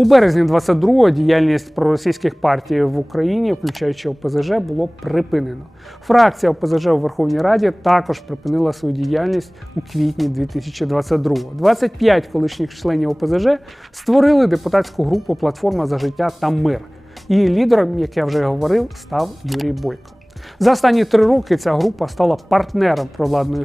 У березні 22-го діяльність проросійських партій в Україні, включаючи ОПЗЖ, було припинено. Фракція ОПЗЖ у Верховній Раді також припинила свою діяльність у квітні 2022-го. 25 колишніх членів ОПЗЖ створили депутатську групу Платформа за життя та мир. Її лідером, як я вже говорив, став Юрій Бойко. За останні три роки ця група стала партнером провладної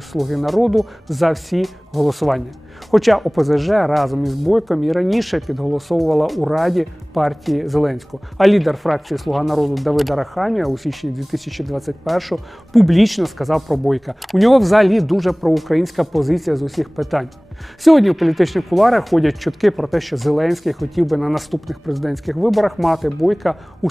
слуги народу за всі голосування. Хоча ОПЗЖ разом із Бойком і раніше підголосовувала у Раді партії Зеленського. А лідер фракції Слуга народу Давид Арахамія у січні 2021 публічно сказав про Бойка. У нього взагалі дуже проукраїнська позиція з усіх питань. Сьогодні у політичних куларах ходять чутки про те, що Зеленський хотів би на наступних президентських виборах мати Бойка у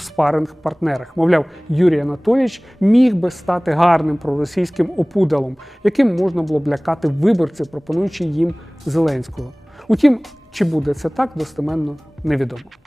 спаринг партнерах. Мовляв, Юрій Анатолійович міг би стати гарним проросійським опудалом, яким можна було б лякати виборців, пропонуючи їм Зеленського. Утім, чи буде це так, достеменно невідомо.